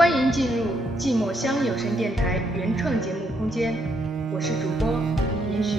欢迎进入寂寞乡有声电台原创节目空间，我是主播严雪。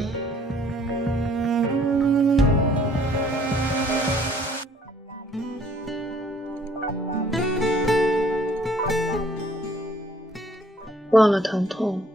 忘了疼痛，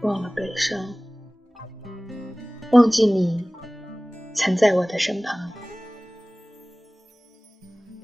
忘了悲伤，忘记你曾在我的身旁。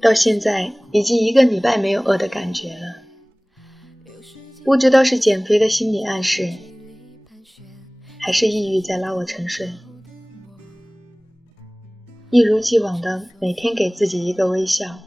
到现在已经一个礼拜没有饿的感觉了，不知道是减肥的心理暗示，还是抑郁在拉我沉睡。一如既往的每天给自己一个微笑，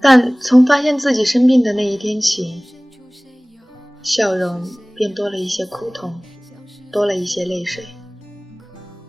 但从发现自己生病的那一天起，笑容便多了一些苦痛，多了一些泪水。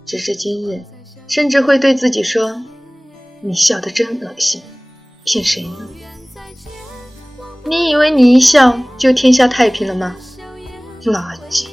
只是今日，甚至会对自己说。你笑得真恶心，骗谁呢？你以为你一笑就天下太平了吗？垃圾！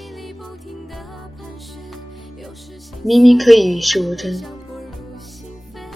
明明可以与世无争，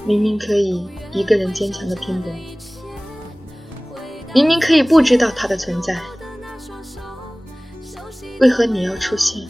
明明可以一个人坚强的拼搏，明明可以不知道他的存在，为何你要出现？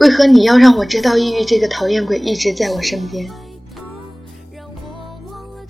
为何你要让我知道抑郁这个讨厌鬼一直在我身边？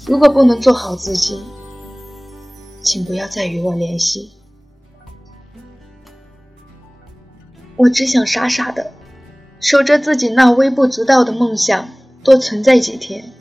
如果不能做好自己，请不要再与我联系。我只想傻傻的守着自己那微不足道的梦想，多存在几天，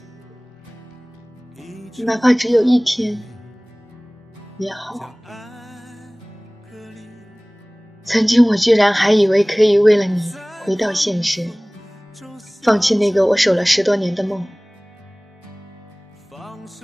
哪怕只有一天也好。曾经我居然还以为可以为了你。回到现实，放弃那个我守了十多年的梦，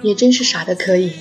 也真是傻的可以。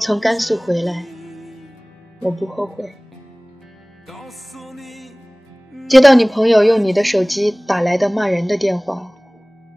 从甘肃回来，我不后悔。接到你朋友用你的手机打来的骂人的电话，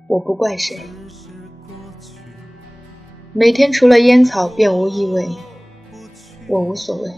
我不怪谁。每天除了烟草便无异味，我无所谓。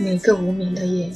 每个无眠的夜，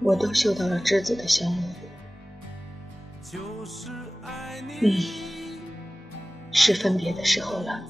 我都嗅到了栀子的香味。嗯，是分别的时候了。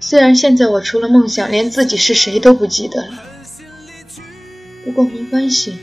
虽然现在我除了梦想，连自己是谁都不记得了，不过没关系，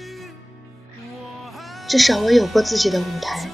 至少我有过自己的舞台，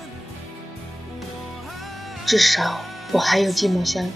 至少我还有寂寞香，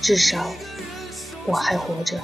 至少。我还活着。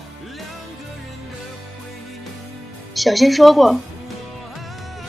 小新说过：“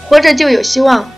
活着就有希望，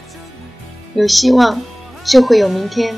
有希望就会有明天。”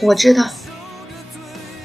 我知道，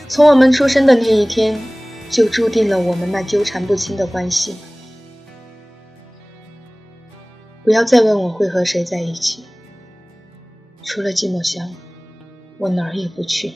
从我们出生的那一天，就注定了我们那纠缠不清的关系。不要再问我会和谁在一起，除了寂寞香。我哪儿也不去。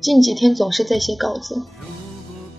近几天总是在写稿子，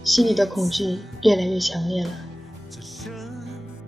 心里的恐惧越来越强烈了。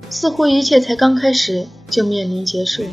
似乎一切才刚开始就面临结束。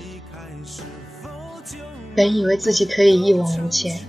本以为自己可以一往无前，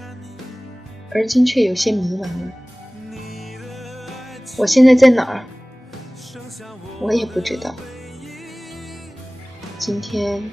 而今却有些迷茫了。我现在在哪儿？我也不知道。今天。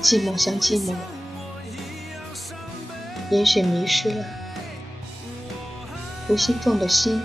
寂寞像寂寞，也许迷失了，无心中的心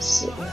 死了，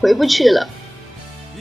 回不去了，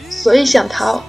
所以想逃，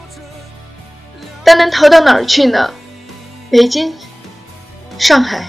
但能逃到哪儿去呢？北京、上海、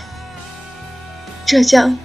浙江，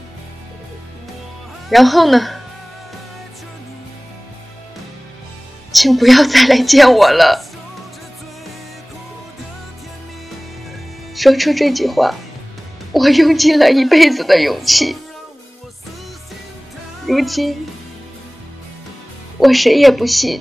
然后呢？请不要再来见我了。说出这句话，我用尽了一辈子的勇气。如今，我谁也不信，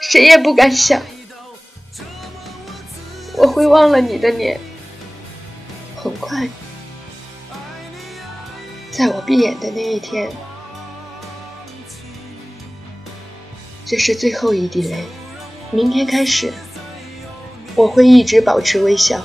谁也不敢想，我会忘了你的脸。很快，在我闭眼的那一天。这是最后一滴泪，明天开始，我会一直保持微笑，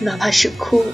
哪怕是哭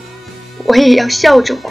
我也要笑着哭。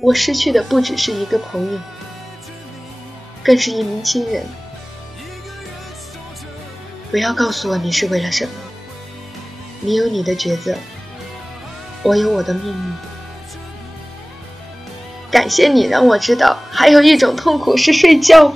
我失去的不只是一个朋友更是一名亲人。不要告诉我你是为了什么你有你的抉择我有我的命运。感谢你让我知道还有一种痛苦是睡觉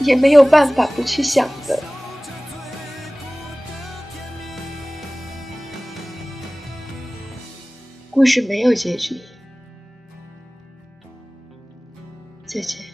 也没有办法不去想的。故事没有结局，再见。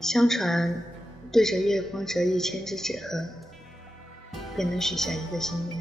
相传，对着月光折一千只纸鹤，便能许下一个心愿。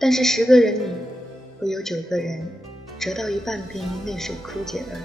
但是十个人里，会有九个人折到一半便因泪水枯竭而亡。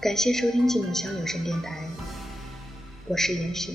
感谢收听寂寞乡有声电台，我是严雪。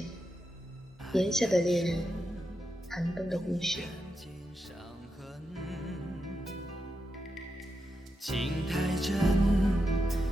炎夏的烈日，寒冬的冰雪。情太真，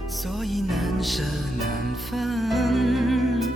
所以难舍难分。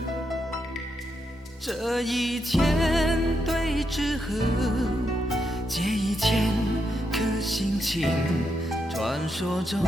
这一天对纸鹤，借一千颗心情。传说中，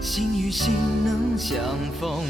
心与心能相逢。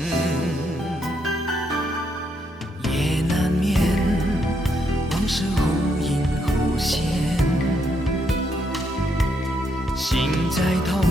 心在痛，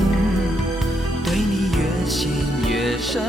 对你越陷越深。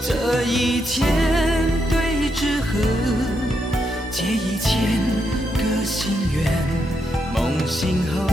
这一千对纸鹤，借一千个心愿。梦醒后，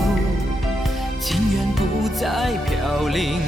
情缘不再飘零。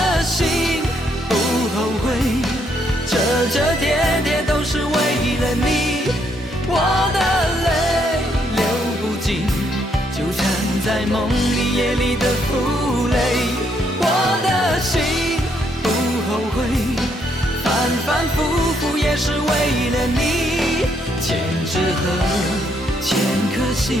千颗心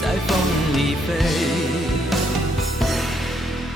在风里飞，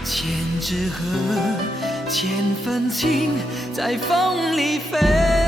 千纸鹤，千份情在风里飞。